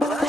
Hello?